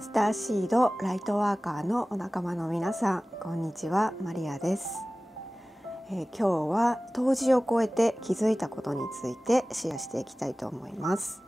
スターシードライトワーカーのお仲間の皆さんこんにちは。マリアです、えー、今日は冬至を超えて気づいたことについてシェアしていきたいと思います、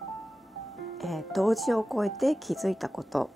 えー、冬至を超えて気づいたこと、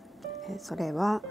えー、それは、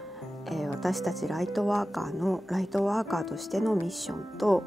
え私たちライトワーカーのライトワーカーとしてのミッションと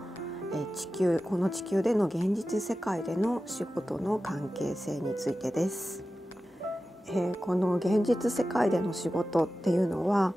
え地球この地球での現実世界での仕事の関係性についてです。えー、この現実世界での仕事っていうのは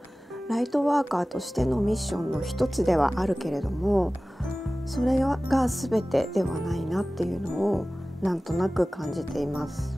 ライトワーカーとしてのミッションの一つではあるけれどもそれが全てではないなっていうのをなんとなく感じています。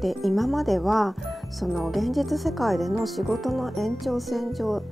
で今まではその現実世界での仕事の延長線上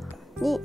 に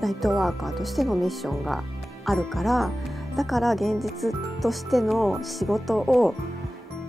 ライトワーカーとしてのミッションがあるからだから現実としての仕事を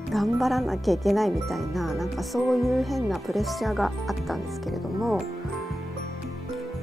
頑張らなきゃいけないみたいななんかそういう変なプレッシャーがあったんですけれども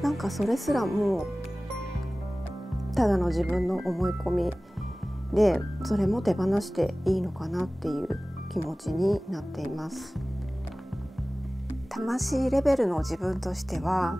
なんかそれすらもただの自分の思い込みでそれも手放していいのかなっていう気持ちになっています。魂レベルの自分としては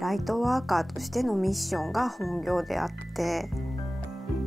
ライトワーカーとしてのミッションが本業であって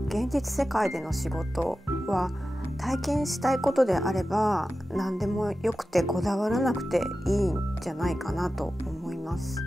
現実世界での仕事は体験したいことであれば何でもよくてこだわらなくていいんじゃないかなと思います。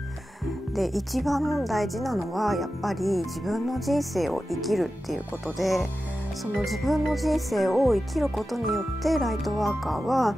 で一番大事なのはやっぱり自分の人生を生きるっていうことでその自分の人生を生きることによってライトワーカーは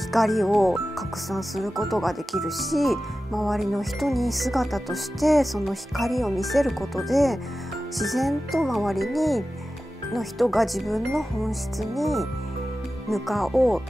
光を拡散することができるし周りの人に姿としてその光を見せることで自然と周りにの人が自分の本質に向かおう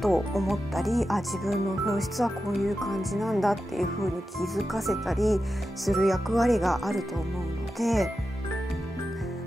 と思ったりあ自分の本質はこういう感じなんだっていうふうに気づかせたりする役割があると思うので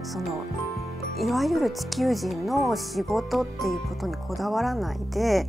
そのいわゆる地球人の仕事っていうことにこだわらないで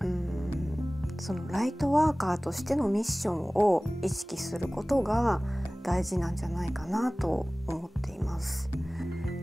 うんそのライトワーカーとしてのミッションを意識することが大事なんじゃないかなと思っています。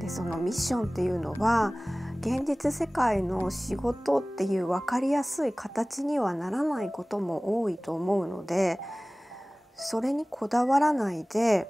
でそのミッションっていうのは現実世界の仕事っていう分かりやすい形にはならないことも多いと思うのでそれにこだわらないで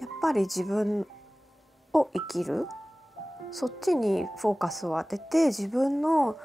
やっぱり自分を生きるそっちにフォーカスを当てて自分の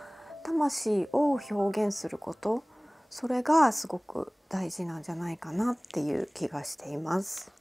魂を表現することそれがすごく大事なんじゃないかなっていう気がしています。